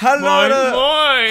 Hallo Moin, Leute moin!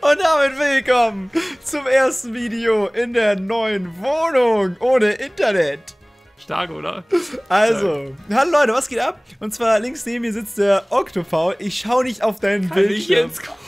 und damit willkommen zum ersten Video in der neuen Wohnung ohne Internet. Stark, oder? Also, hallo Leute, was geht ab? Und zwar links neben mir sitzt der Octopaul. Ich schau nicht auf deinen Kann ich Bildschirm. jetzt kommen?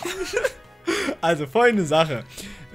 Also, folgende Sache.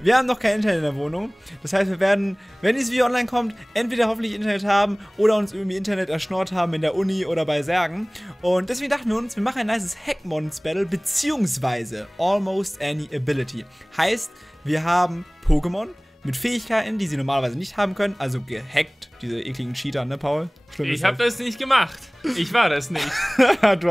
Wir haben noch kein Internet in der Wohnung. Das heißt, wir werden, wenn dieses Video online kommt, entweder hoffentlich Internet haben oder uns irgendwie Internet erschnort haben in der Uni oder bei Särgen. Und deswegen dachten wir uns, wir machen ein nices Hackmons-Battle, beziehungsweise Almost Any Ability. Heißt, wir haben Pokémon mit Fähigkeiten, die sie normalerweise nicht haben können, also gehackt, diese ekligen Cheater, ne, Paul? Schlimm Ich ist hab das nicht gemacht. Ich war das nicht. du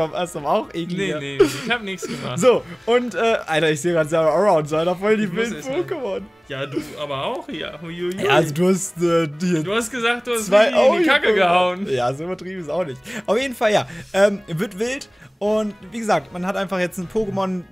hast aber auch eklige. Nee, nee, ich hab nichts gemacht. So, und, äh, Alter, ich sehe gerade Sarah Around, so Alter, voll die wilden Pokémon. Ja, du aber auch hier. Huiuiui. Ja, also du hast äh, die du hast gesagt, du hast zwei in die Kacke gehauen. Ja, so übertrieben ist auch nicht. Auf jeden Fall, ja. Ähm, wird wild und wie gesagt, man hat einfach jetzt ein Pokémon,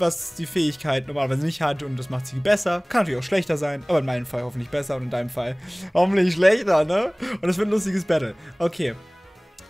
was die Fähigkeit normalerweise nicht hat und das macht sie besser. Kann natürlich auch schlechter sein, aber in meinem Fall hoffentlich besser und in deinem Fall hoffentlich schlechter, ne? Und das wird ein lustiges Battle. Okay.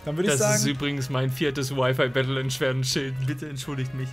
Dann würde ich Das ist sagen, übrigens mein viertes Wi-Fi-Battle in schweren Schild. Bitte entschuldigt mich.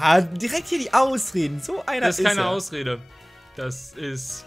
ah, direkt hier die Ausreden. So einer Das ist keine er. Ausrede. Das ist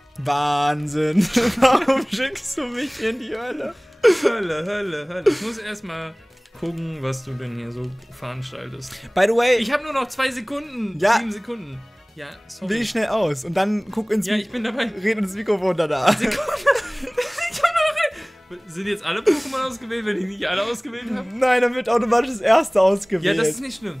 Wahnsinn. Warum schickst du mich in die Hölle? Hölle, Hölle, Hölle. Ich muss erstmal gucken, was du denn hier so veranstaltest. By the way, Ich habe nur noch zwei Sekunden. Ja. Sieben Sekunden. Ja, sorry. will schnell aus und dann guck ins ja, ich bin dabei. Red ins Mikrofon danach. Ich hab noch rein. Sind jetzt alle Pokémon ausgewählt, wenn ich nicht alle ausgewählt habe? Nein, dann wird automatisch das erste Ja, ausgewählt. das ist nicht schlimm.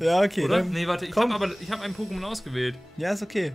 Ja, okay. Oder? Nee, warte, ich habe aber ich habe einen Pokémon ausgewählt. ja, ist okay.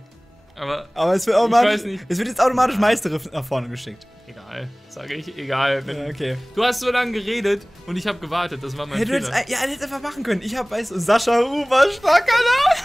Aber Aber es wird automatisch. weiß. Es wird jetzt automatisch Meisterriff nach vorne geschickt. egal, sage ich, egal. Ja, okay. Du hast so lange geredet und ich habe gewartet, das war mein Hey, du hättest, Fehler. ja, hättest einfach machen können. Ich hab, weißt du, Sascha Huber stark, Alter.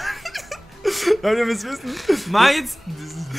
Leute, ihr müsst wissen. Meins!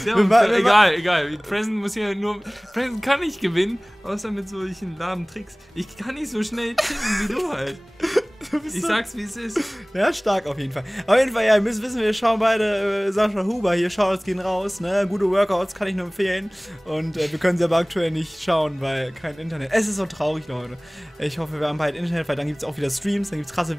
Ja, egal, egal. Present muss hier nur. Present kann nicht gewinnen, außer mit solchen lahmen Tricks. Ich kann nicht so schnell tippen wie du halt. Ich so- sag's wie es ist. Ja, stark auf jeden Fall. Auf jeden Fall, ja, ihr müsst wissen, wir schauen beide äh, Sascha Huber hier. Shoutouts gehen raus, ne? Gute Workouts kann ich nur empfehlen. Und äh, wir können sie aber aktuell nicht schauen, weil kein Internet. Es ist so traurig, Leute. Ich hoffe, wir haben bald Internet, weil dann gibt es auch wieder Streams, dann gibt es krasse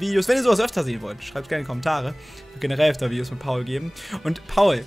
Videos. Wenn ihr sowas öfter sehen wollt, schreibt gerne in die Kommentare. Wir generell öfter Videos mit Paul geben. Und Paul,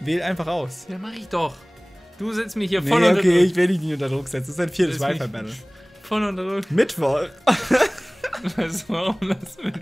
wähl einfach aus. Ja, mach ich doch. Du setzt mich hier Nee, voll unter okay, Druck. ich will dich nicht unter Druck setzen. Das ist ein viertes Wi-Fi-Battle. Voll unter Druck. Mittwoch. Weißt du, warum das mit,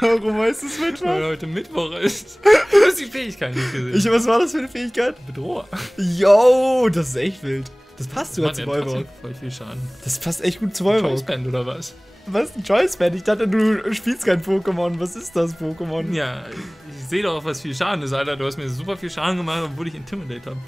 Warum heißt es weil Mittwoch? heute Mittwoch ist? Du hast die Fähigkeit nicht gesehen. Ich, was war das für eine Fähigkeit? Bedroher. Yo, das ist echt wild. Das passt sogar Macht zu trotzdem voll viel Schaden. Das passt echt gut zu Volvo. Choiceband oder was? Was? Ein Choice-Band? Ich dachte, du spielst kein Pokémon. Was ist das Pokémon? Ja, ich sehe doch, was viel Schaden ist, Alter. Du hast mir super viel Schaden gemacht, obwohl ich Intimidate habe.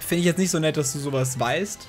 Finde ich jetzt nicht so nett, dass du sowas weißt.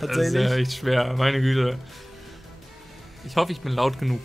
Das ist Tatsächlich. ja echt schwer, meine Güte. Ich hoffe, ich bin laut genug.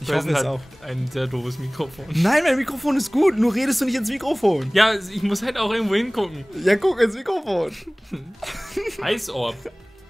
ich Present hoffe es hat auch. Ein sehr doofes Mikrofon. Nein, mein Mikrofon ist gut. Nur redest du nicht ins Mikrofon. Ja, ich muss halt auch irgendwo hingucken. Ja, guck ins Mikrofon. Eisorb.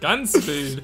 Ganz wild.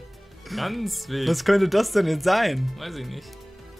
Ganz wild. Was könnte das denn jetzt sein? Weiß ich nicht.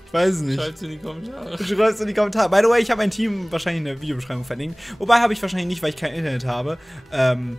Ich weiß es nicht. Schreibt's in die Kommentare. Schreib's in die Kommentare. By the way, ich habe ein Team wahrscheinlich in der Videobeschreibung verlinkt. Wobei habe ich wahrscheinlich nicht, weil ich kein Internet habe. Ähm,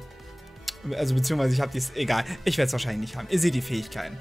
also beziehungsweise ich habe dies. Egal. Ich werde es wahrscheinlich nicht haben. Ihr seht die Fähigkeiten.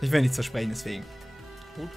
Ich will nichts versprechen, deswegen. Gut.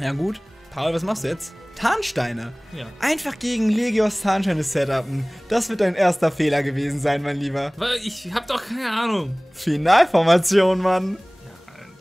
Ja gut. Paul, was machst du jetzt? Tarnsteine. Ja. Einfach gegen Legios Tarnsteine setupen. Das wird dein erster Fehler gewesen sein, mein Lieber. Weil ich hab doch keine Ahnung. Finalformation, Mann.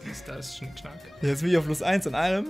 Ja, das, Schnickschnack. Jetzt bin ich auf plus 1 in allem.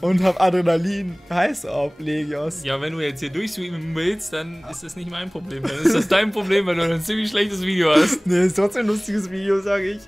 Und hab Adrenalin. Heiß auf Legios. Ja, wenn du jetzt hier durchsweepen willst, dann ist das nicht mein Problem. Dann ist das dein Problem, weil du ein ziemlich schlechtes Video hast. Nee, ist trotzdem ein lustiges Video, sage ich.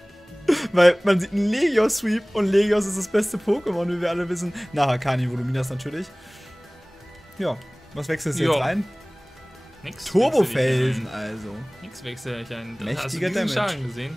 Weil man sieht einen Legios-Sweep und Legios ist das beste Pokémon, wie wir alle wissen. Nach Arcani Voluminas natürlich. Ja, was wechselst du jetzt Ja. rein? Nix Turbofelsen also. Nix wechsel ich ein. Mächtiger Hast du Damage. Schaden gesehen?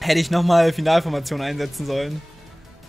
Hätte ich nochmal Finalformation einsetzen sollen.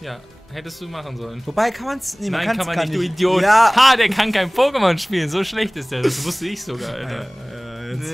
Ja, hättest du machen sollen. Wobei kann man's. Nee, man Nein, kann's kann man gar nicht, du Idiot. Ja. Ha, der kann kein Pokémon spielen. So schlecht ist der. Das wusste ich sogar, Alter. Äh, jetzt,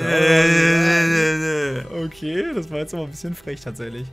okay, das war jetzt aber ein bisschen frech tatsächlich.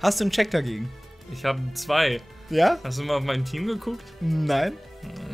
Hast du einen Check dagegen? Ich habe zwei. Ja? Hast du mal auf mein Team geguckt? Nein?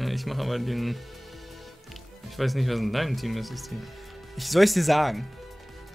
Äh, Ich mache aber den. Ich weiß nicht, was in deinem Team ist. ist. Ich soll es dir sagen.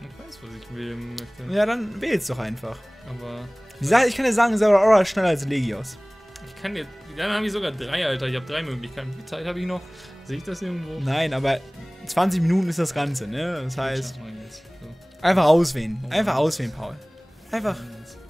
Ich weiß, was ich wählen möchte. Ja, dann wähl's doch einfach. Aber. Die Sache, ich kann dir sagen, Zeraora ist schneller als Legios. Ich kann jetzt. Dann habe ich sogar drei, Alter. Ich habe drei Möglichkeiten. Wie viel Zeit habe ich noch? Sehe ich das irgendwo? Nein, aber 20 Minuten ist das Ganze, ne? Das heißt, Ich jetzt. So. einfach auswählen. Einfach auswählen, Paul. Einfach.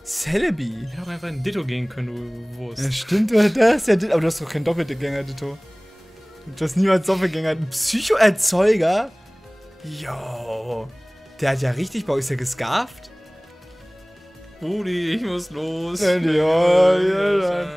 Celebi. Ich habe einfach ein Ditto gehen können, du Wurst. Ja, stimmt, du hast ja, aber du hast doch kein Doppelgänger-Ditto. Du hast niemals Doppelgänger. Ein Psychoerzeuger? Jo. Der hat ja richtig Bock. Ist der gescarft? Rudi, ich muss los. Ja, ja, ja.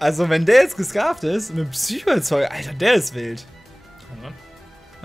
Also, wenn der jetzt gescarft ist, mit Psychoerzeuger, Alter, der ist wild. Ran.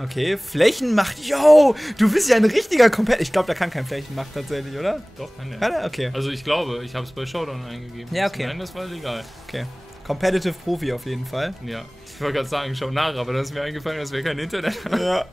Okay, Flächenmacht. Yo, du bist ja ein richtiger Komplett. Ich glaube, da kann kein Flächenmacht tatsächlich, oder? Doch, kann der. Kann er? Okay. Also ich glaube, ich habe es bei Showdown eingegeben. Ja, okay. Nein, das war legal. Okay. Competitive Profi auf jeden Fall. Ja. Ich wollte gerade sagen, schau nach, aber dann ist mir eingefallen, dass wir kein Internet haben. Ja.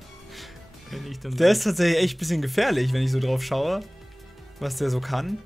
Wenn ich dann Der ist tatsächlich echt ein bisschen gefährlich, wenn ich so drauf schaue, was der so kann.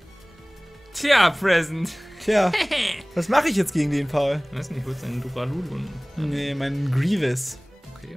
Tja, Present. Tja, was mache ich jetzt gegen den Paul? Weiß nicht, kurz einen Duralulu. Nee, mein Grievous. Okay.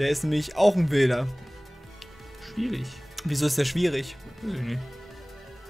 Der ist nämlich auch ein Wilder. Schwierig. Wieso ist der schwierig? Weiß ich nicht.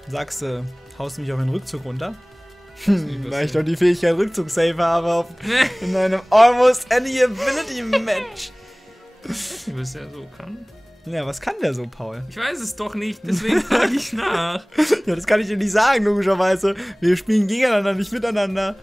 Sagst du, haust du mich auf den Rückzug runter? nicht, Weil ich doch die Fähigkeit Rückzug save habe auf, in einem Almost Any Ability Match. Was der so kann. Ja, was kann der so, Paul? Ich weiß es doch nicht, deswegen frage ich nach. Ja, das kann ich dir nicht sagen, logischerweise. Wir spielen gegeneinander, nicht miteinander.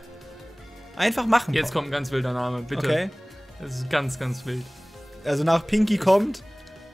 Einfach machen. Jetzt Paul. kommt ein ganz wilder Name, bitte. Okay. Das ist ganz, ganz wild. Also nach Pinky kommt.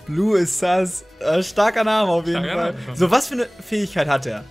Blue ist das. Äh, starker Name auf jeden Starker Fall. Name. So, was für eine Fähigkeit hat er?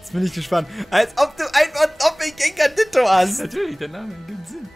Jetzt bin ich gespannt. Als ob du einfach Doppelgänger Ditto hast. Natürlich, der Name gibt Sinn.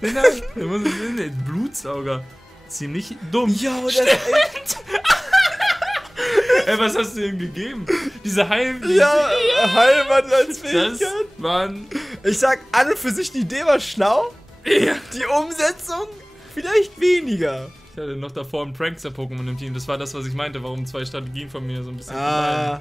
Der Name, der muss Sinn sehen. Blutsauger. Ziemlich dumm. Jo, das ist echt. Ey, was hast du ihm gegeben? Diese Heil... Ja, Heilmann als Das Fähigkeit. waren... Ich sag, an und für sich die Idee war schlau. Ja. Die Umsetzung vielleicht weniger. Ich hatte noch davor ein Prankster-Pokémon im Team. Das war das, was ich meinte, warum zwei Strategien von mir so ein bisschen... Ah.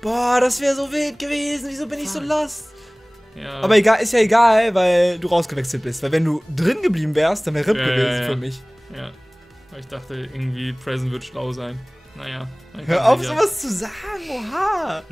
Boah, das wäre so wild gewesen. Wieso bin ich so lost? Ja. Aber egal, ist ja egal, weil du rausgewechselt bist. Weil wenn du drin geblieben wärst, dann wäre RIP Ja, gewesen ja, für mich. Ja. Weil ich dachte, irgendwie Present wird schlau sein. Naja. Hör auf, sowas zu sagen, oha.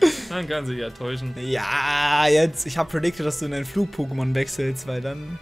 Dann kann sie ja täuschen. Ja, jetzt, ich habe predicted, dass du in ein Flug-Pokémon wechselst, weil dann.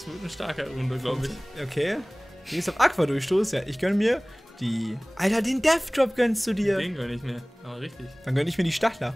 Das wird eine starke Runde, glaube ich. Okay. Du gehst auf Aqua-Durchstoß, ja. Ich gönn mir die. Alter, den Death Drop gönnst du dir. Den gönn ich mir. Aber richtig. Dann gönn ich mir die Stachler.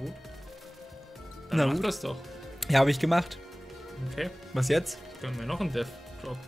Gut. Dann Na mach gut. das doch. Ja, habe ich gemacht. Okay. Was jetzt? Gönnen wir noch einen Death Drop.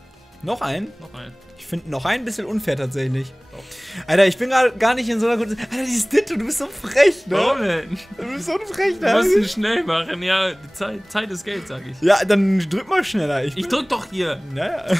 Noch einen? Noch einen. Ich finde noch ein bisschen unfair tatsächlich. Doch. Alter, ich bin gerade gar nicht in so einer guten. Alter, dieses Ditto, du bist so frech, ne? Warum denn? Du bist so ein frech, Du musst ne? ihn schnell machen. Ja, Zeit, Zeit ist Geld, sag ich. Ja, dann drück mal schneller. Ich, Ich drück doch hier. Naja.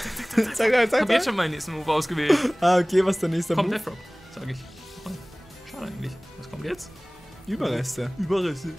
sag mal, Ich sag hab jetzt schon meinen nächsten Move ausgewählt. Ah, okay, was ist der nächste Kommt Move? Death Drop, sag ich. Oh, Schade eigentlich. Was kommt jetzt? Überreste. Überreste.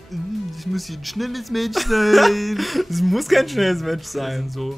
Ich muss hier ein schnelles Match sein. Es muss kein schnelles Match Das sein. so.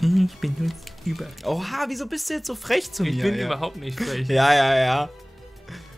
Ich bin jetzt über. Oha, wieso bist du jetzt so frech zu mir? Ich bin ja. überhaupt nicht frech. Ja, ja, ja.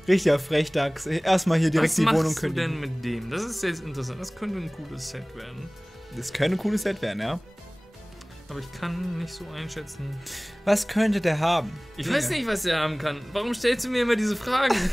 Richtiger Frechdachs. Erstmal hier direkt Was die machst Wohnung du kündigen. denn mit dem? Das ist jetzt interessant. Das könnte ein cooles Set werden. Das könnte ein cooles Set werden, ja. Aber ich kann nicht so einschätzen. Was könnte der haben? Ich weiß nicht, was er haben kann. Warum stellst du mir immer diese Fragen?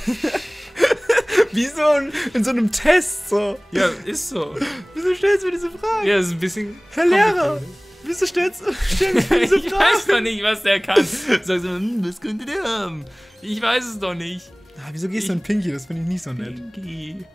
Wie so ein, in so einem Test, so. ja, ist so. Wieso stellst du mir diese Fragen? Ja, ist ein bisschen. Herr Lehrer, wieso stellst, du diese ich weiß doch nicht, was der kann. Sag so, hm, was könnte der haben? Ich weiß es doch nicht. Ah, wieso gehst du in Pinky? Das finde ich nicht so nett. Pinky.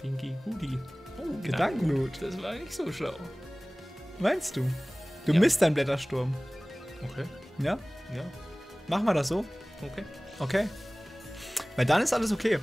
Pinky Goody. Oh, gut, Das war nicht so schlau. Meinst du? Du Ja. misst deinen Blättersturm. Okay. Ja? Ja. Machen wir das so? Okay. Okay. Weil dann ist alles okay.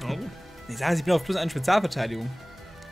Na gut. Ich sage, ich bin auf plus eine Spezialverteidigung.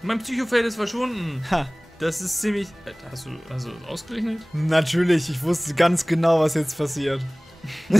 Mein Psychofeld ist verschwunden. Ha. Das ist ziemlich. Äh, Hast du also ausgerechnet? Natürlich, ich wusste ganz genau, was jetzt passiert.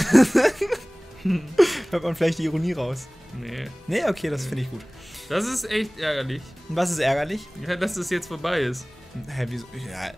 Hört man vielleicht die Ironie raus? Nee. Nee, okay, das finde ich gut. Das ist echt ärgerlich. Und was ist ärgerlich? Ja, dass das jetzt vorbei ist. Hä, wieso? Ja,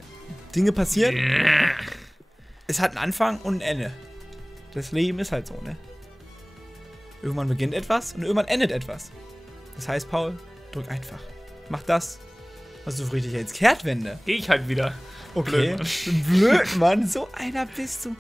Dinge passieren. Es hat einen Anfang und ein Ende. Das Leben ist halt so, ne? Irgendwann beginnt etwas und irgendwann endet etwas. Das heißt, Paul, drück einfach. Mach das, was du richtig hältst. Kehrtwende. Geh ich halt wieder. Okay. Blödmann, so einer bist du. Du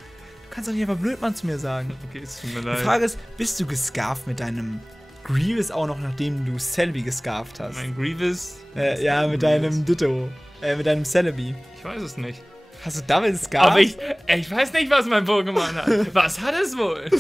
kannst doch nicht einfach Blödmann zu mir sagen. Okay, es tut mir Die leid. Frage ist, bist du gescarft mit deinem Grievous auch noch, nachdem du Celebi gescarft hast. Mein Grievous. Äh, ja, mit deinem Ditto. Äh, mit deinem Celebi. Ich weiß es nicht. Hast du Double Scarf? Aber ich, ich weiß nicht, was mein Pokémon hat. Was hat es wohl?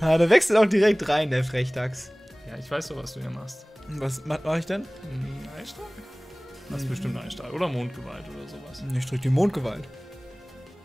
Ah, der wechselt auch direkt rein, der Frechdachs. Ja, ich weiß so, was du hier machst. Was ma- mach ich denn? Hm, Eisstrahl? Das ist Mhm. bestimmt Eisstrahl. Oder Mondgewalt oder sowas. Ich drück die Mondgewalt.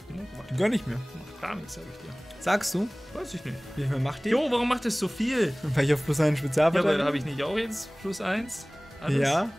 Die Mondgewalt. gönn ich mir. Macht gar nichts, sag ich dir. Sagst du? Weiß ich nicht. Wie viel macht die? Jo, warum macht es so viel? Weil ich auf plus einen Ja, Spezialverteidigung aber habe ich nicht auch jetzt plus eins? Alles? Ja,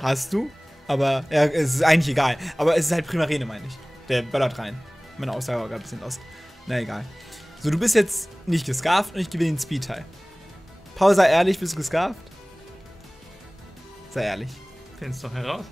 hast du. Aber ja, es ist eigentlich egal. Aber es ist halt Primarene, meine ich. Der böllert rein. Meine Aussage war gerade ein bisschen lost. Na egal. So, du bist jetzt nicht gescarft und ich gebe dir den Speed-Teil. Paul, sei ehrlich, bist du gescarft? Sei ehrlich. Findest doch heraus.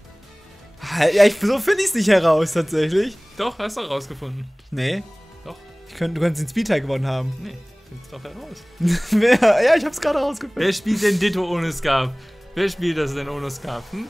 Ja, ich, so finde ich es nicht heraus, tatsächlich. Doch, hast du rausgefunden. Nee. Doch. Ich könnt, du könntest den Speed-Teil gewonnen haben. Nee, findest doch heraus. Wer? ja, ich hab's gerade rausgefunden. Wer spielt denn Ditto ohne Scarf? Wer spielt das denn ohne Scarf? Hm?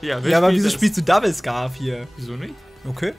Ja, wer Ja, aber wieso das? spielst du Double Scarf hier? Wieso nicht? Okay.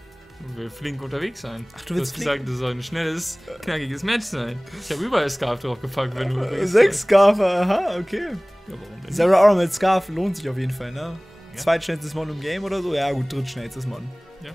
Will flink unterwegs sein. Ach, du Du willst hast gesagt, das soll ein schnelles, knackiges Match sein. Ich habe überall Scarf draufgepackt, wenn du Äh, Sechs Scarfer, aha, okay. Ja? Sarah Aura mit Scarf lohnt sich auf jeden Fall, ne? Ja. Zweitschnellstes Mod im Game oder so? Ja, gut, drittschnellstes Mod. Ja.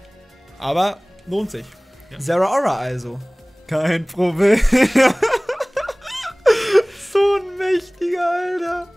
Aber lohnt sich. Ja. Sarah Aura also. Kein Problem. so ein mächtiger, Alter.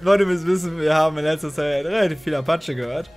Leute müssen wissen, wir haben in letzter Zeit relativ viel Apache gehört.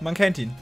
Man kennt ihn.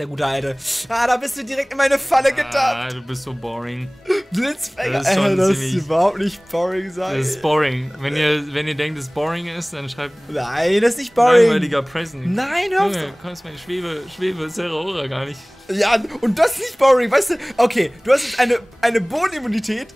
Der gute Alte. Ah, da bist du direkt in meine Falle getappt. Ah, du bist so boring. Blitzfänger. das ist Alter, das ist überhaupt nicht boring sein. Das ist boring. Wenn ihr, wenn ihr denkt, es boring ist, dann schreibt Nein, das ist nicht boring. langweiliger Present. Nein, hör auf. Junge, du kannst meine Schwebe, Schwebe Zeraora gar nicht. Ja, und das ist nicht boring, weißt du? Okay, du hast jetzt eine, eine Bodenimmunität,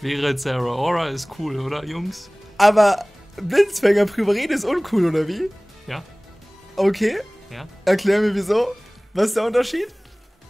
Schwere Zeraora ist cool, oder, Jungs? aber Blitzfänger Primarine ist uncool, oder wie? Ja, Okay, ja. erklär mir wieso. Was ist der Unterschied?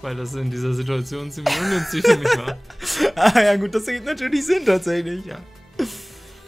Weil das in dieser Situation ziemlich ungünstig für mich war. Ah ja gut, das ergibt natürlich Sinn tatsächlich. Ja.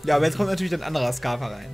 Ja, aber jetzt kommt natürlich ein anderer Scarfer rein.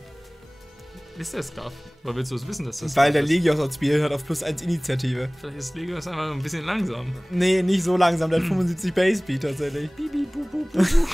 Ist der Scarf? Weil willst du es wissen, dass das Weil der? Legios outspielt hat auf plus 1 Initiative. Vielleicht ist Legios einfach ein bisschen langsam. Nee, nicht so langsam, der hat 75 Base Speed tatsächlich. Bibi, bu, bu, bu, bu.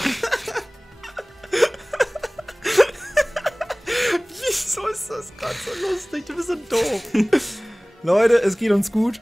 Wieso ist das gerade so lustig? Du bist so doof. Leute, es geht uns gut.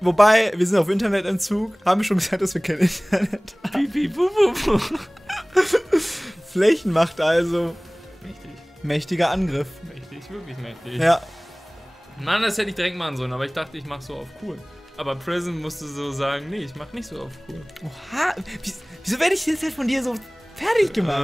Wobei, wir sind auf Internetentzug. Haben wir schon gesagt, dass wir kein Internet haben. Bibi, bu, bu, bu. Flächenmacht also. Mächtig, Mächtiger Angriff. mächtig, wirklich mächtig. Ja. Mann, das hätte ich direkt machen sollen, aber ich dachte, ich mach so auf cool. Aber Present musste so sagen, nee, ich mach nicht so auf cool. Oha. Wie, wieso werde ich jetzt halt von dir so fertig gemacht?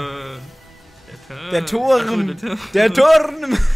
Äh, Der Turm. Der Turm. Der Turm.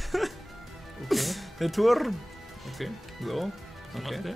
Okay, Der Turm. Okay. So. Okay.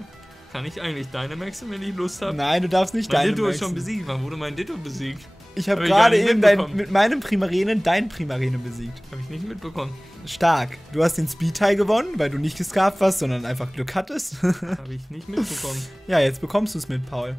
Kann ich eigentlich deine Maxe, wenn ich Lust habe? Nein, du darfst nicht Mein deine Ditto ist schon besiegt. Wann wurde mein Ditto besiegt? Ich habe Hab gerade eben dein, mit meinem Primarenen dein Primarene besiegt. Habe ich nicht mitbekommen. Stark. Du hast den Speed-Teil gewonnen, weil du nicht gescarft warst, sondern einfach Glück hattest. Habe ich nicht mitbekommen. ja, jetzt bekommst du es mit, Paul.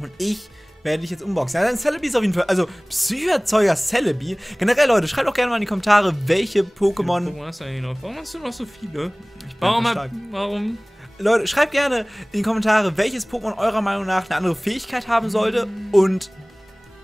Und ich werde dich jetzt unboxen. Ja, dein Celebi ist auf jeden Fall. Also, Psycherzeuger Celebi. Generell, Leute, schreibt auch gerne mal in die Kommentare, welche Pokémon. Warum hast du eigentlich noch? Warum hast du noch so viele? Ich Warum? stark. warum? Leute, schreibt gerne in die Kommentare, welches Pokémon eurer Meinung nach eine andere Fähigkeit haben sollte. Und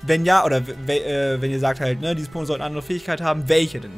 wenn ja, oder äh, wenn ihr sagt halt, ne, dieses Pokémon sollte eine andere Fähigkeit haben, welche denn?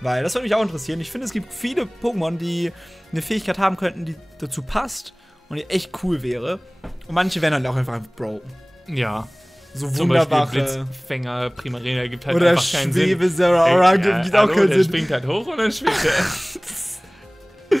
Weil das würde mich auch interessieren. Ich finde, es gibt viele Pokémon, die eine Fähigkeit haben könnten, die dazu passt und die echt cool wäre. Und manche wären halt auch einfach broken. Ja. So Zum Beispiel wunderbare. Blitzfänger, Primarina gibt halt Oder einfach keinen Sinn. Schwebe Sarah Aura Ey, gibt ja, auch keinen der Sinn. springt halt hoch und dann schwebt er.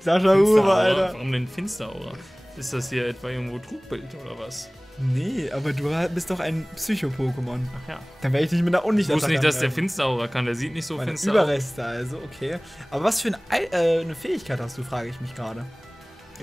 Sascha Uwe. Alter. Warum denn Finsteraura? Ist das hier etwa irgendwo Trugbild oder was? Nee, aber du bist doch ein Psycho-Pokémon. Ach ja. Dann werde ich dich mit einer Unlicht Ich wusste nicht, dass der Finsteraura kann. Der sieht nicht so finster Überreste, also, okay. Aber was für eine, Ei- äh, eine Fähigkeit hast du, frage ich mich gerade.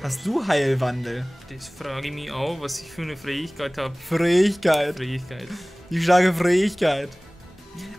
Hast du Heilwandel? Das frage ich mich auch, was ich für eine Fähigkeit habe. Fähigkeit. Fähigkeit. Die starke Fähigkeit.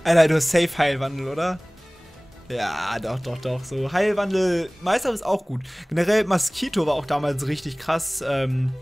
Alter, du hast Safe Heilwandel, oder? Ja, doch, doch, doch. So, Heilwandel, Meister ist auch gut. Generell, Mosquito war auch damals richtig krass. Ähm,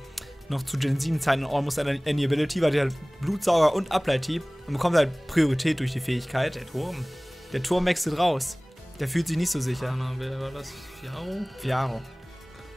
noch zu Gen 7 Zeiten Almost Any Ability, weil der halt Blutsauger und Ableithieb und bekommt halt Priorität durch die Fähigkeit. Der Turm. Der Turm wechselt raus. Der fühlt sich nicht so sicher. Ja. Wer war das? Fiao? Fiaro.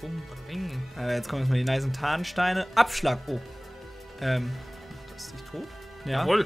Bum, bring. Äh, jetzt kommen jetzt mal die nicen Tarnsteine. Abschlag. Oh. Ähm, Das ist nicht tot? ja. Jawohl.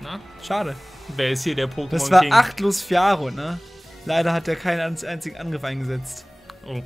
Na? Schade. Wer ist hier der Pokémon Das war King? achtlos Fiaro, ne? Leider hat er keinen einz- einzigen Angriff eingesetzt. Oh,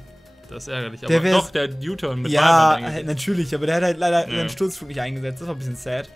das ist ärgerlich. Der Aber doch, der U-Turn mit ja, halt, eingesetzt. natürlich, aber der hat halt leider Ja. seinen Sturzflug nicht eingesetzt. Das war ein bisschen sad.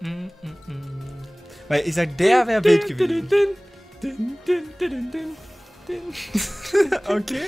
Mm, mm, mm. Weil ich sag, der wäre wild gewesen. Din, din, din. Okay.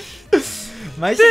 Meichel,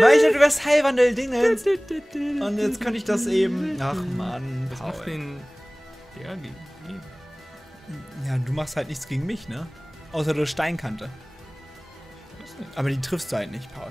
Meichel, du wärst Heilwandel Dingens. Und jetzt könnte ich das eben. Ach man, macht denn der gegen ihn? Ja, du machst halt nichts gegen mich, ne? Außer du Steinkante. Ich weiß nicht. Aber die triffst du halt nicht, Paul.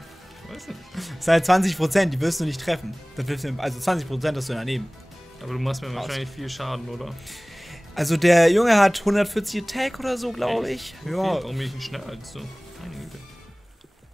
Ich weiß nicht. Das sind halt 20%, die wirst du nicht treffen. Das wirst du, also 20% hast du daneben. Aber du machst mir Raus. wahrscheinlich viel Schaden, oder? Also der Junge hat 140 Attack oder so, glaube ich. Okay, Ja. Warum bin ich denn schneller als du? Meine Güte.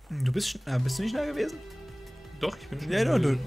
Du bist, äh, bist du nicht schnell gewesen? Doch, ich bin schon Ja, du, du,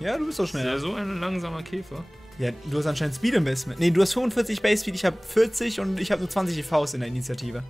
ja, du bist doch Ist ja so ein langsamer Käfer. Ja, du hast anscheinend Speed Investment. Nee, du hast 45 Base Speed, ich habe 40 und ich habe nur 20 EVs in der Initiative.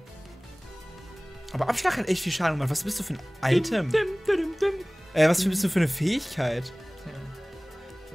Aber Abschlag hat echt viel Schaden gemacht. Was bist du für ein Item? Dim, dim, dim, dim. Äh, was bist du für eine Fähigkeit? Ja.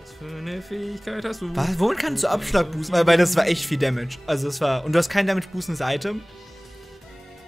Was für eine Fähigkeit hast du? Was, womit kannst du Abschlag boosten? Weil, weil das war echt viel Damage. Also das war. Und du hast kein Damage boostendes Item.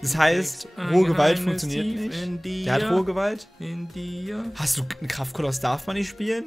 Das heißt, rohe Gewalt funktioniert nicht. Dir, Der hat rohe Gewalt. dir. Hast du eine Kraftkoloss darf man nicht spielen?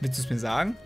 Willst du es mir sagen?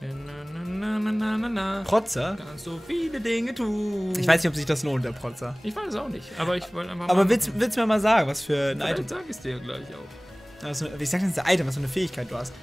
Na, na, na. Protzer? Kannst so viele Dinge tun. Ich weiß nicht, ob sich das lohnt, der Protzer. Ich weiß auch nicht, aber ich wollte einfach Aber willst, willst du mir mal sagen, was für ein Item? sag ich es dir gleich auch. Also, ich sag jetzt ein Item, was für eine Fähigkeit du hast.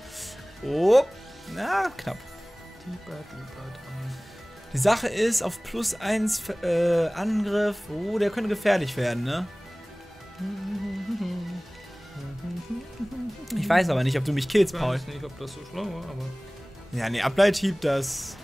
Oh, na, knapp. Tiefer dran. Die Sache ist, auf plus 1 äh, Angriff, oh, der könnte gefährlich werden, ne? Ich weiß aber nicht, ob du mich killst, Ich Paul. weiß nicht, ob das so schlau war, aber. Ja, nee, Ableithieb, das.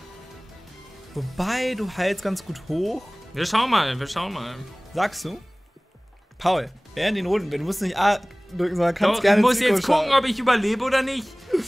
Wobei, du heilst ganz gut hoch. Wir schauen mal, wir schauen mal. Sagst du? Paul, während den Runden, du musst nicht A drücken, sondern kannst Doch, gerne ich muss jetzt gucken, ob ich überlebe oder nicht.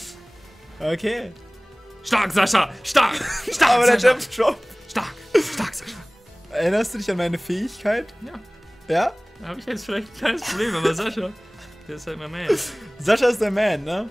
Okay. Stark, Sascha! Stark! Stark, Aber der Sascha! Jump Drop. Stark! Stark, Sascha! Erinnerst du dich an meine Fähigkeit? Ja, Ja? da habe ich jetzt vielleicht ein kleines Problem, aber Sascha, der ist halt mein Man. Sascha ist der Man, ne?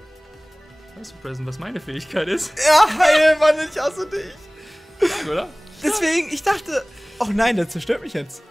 Weißt du, Present, was meine Fähigkeit ist? Ja, heil, Mann, ich hasse dich. Stark, oder? Deswegen, ich dachte. Oh nein, der zerstört mich jetzt.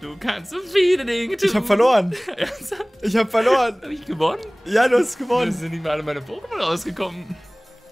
Du kannst so viele Dinge tun. Ich hab verloren. Ernsthaft? Ich hab verloren. Hab ich gewonnen? Ja, du hast gewonnen. sind nicht mal alle meine Pokémon rausgekommen.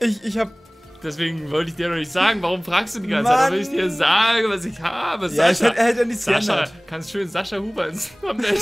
Ich, ich hab. Deswegen wollte ich dir noch nicht sagen, warum fragst du die ganze Zeit, Mann. damit ich dir sage, was ich habe. Ja, ich Sascha, hätte, er hätte nichts Sascha, geändert. kannst schön Sascha Huber ins Thumbnail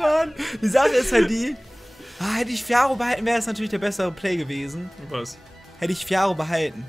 Mann. Die Sache ist halt die. Ah, hätte ich Fiaro behalten, wäre es natürlich der bessere Play gewesen. Was? Hätte ich Fiaro behalten.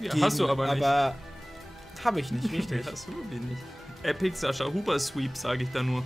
Ja, Gegen- hast du aber nicht. Aber. Hab ich nicht, richtig. Hast du nicht. Epic Sascha Huber Sweep, sage ich da nur.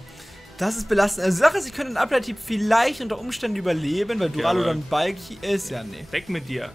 Das ist belastend. Also, die Sache ist, ich könnte einen Ableittyp vielleicht unter Umständen überleben, weil Duralo aber- dann bulky ist. Ja, nee. Weg mit dir.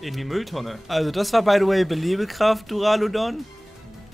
In die Mülltonne. Also, das war by the way Belebekraft, Duraludon.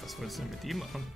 Was wolltest du denn mit ihm machen?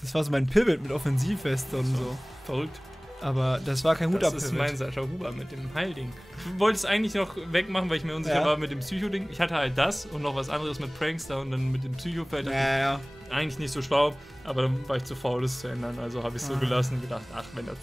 Das war so mein Pivot mit Offensivweste und So. so. Verrückt. Aber das war kein guter Das ist Pivot. mein Sascha Huber mit dem Heilding. Du wolltest eigentlich noch wegmachen, weil ich mir unsicher Ja. war mit dem Psycho-Ding. Ich hatte halt das und noch was anderes mit Prankster und dann mit dem Psycho-Feld. Ja, ja. Eigentlich nicht so schlau, aber dann war ich zu faul, das zu ändern. Also habe ich es so Ah. gelassen und gedacht, ach, wenn der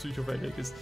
weg ist.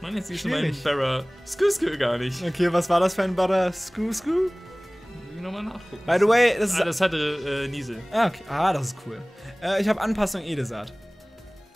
Mann, jetzt siehst du meinen. Barra Skuske gar nicht. Okay, was war das für ein screw? Muss ich nochmal nachgucken. By the way, das ist. Ah, das hatte äh, Niesel. Ah, okay. ah, das ist cool. Äh, ich habe Anpassung Edesaat.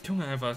Junge, einfach.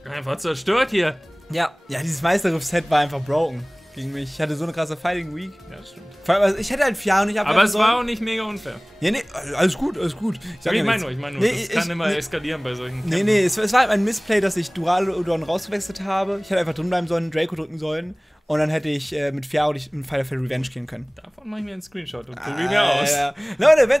Einfach zerstört hier. Ja. Ja, dieses Meisterriff-Set war einfach broken gegen mich. Ich hatte so eine krasse Fighting Week. Ja, das stimmt. Vor allem, also ich hätte halt Fiaro nicht abwerfen Aber es sollen. war auch nicht mega unfair. Ja, nee, alles gut, alles gut. Ich ja meine nichts. nur, ich meine nur, Nee, das kann ich- immer nee. eskalieren bei solchen Nee, Kämpfen. nee, es, es war halt ein Missplay, dass ich Duraludon rausgewechselt habe. Ich hätte einfach drin bleiben sollen, Draco drücken sollen. Und dann hätte ich äh, mit Fiaro dich in Final Fantasy Revenge killen können. Davon mache ich mir einen Screenshot und probiere mir aus. Leute, wenn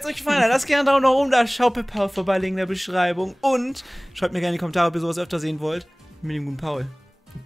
es euch gefallen hat, lasst gerne einen Daumen nach oben da. Schaut bei Paul vorbei, Link in der Beschreibung. Und schreibt mir gerne in die Kommentare, ob ihr sowas öfter sehen wollt. Mit dem guten Paul.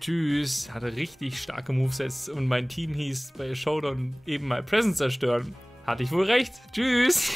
Tschüss. Hatte richtig starke Movesets und mein Team hieß bei Showdown eben mal Presence zerstören. Hatte ich wohl recht. Tschüss.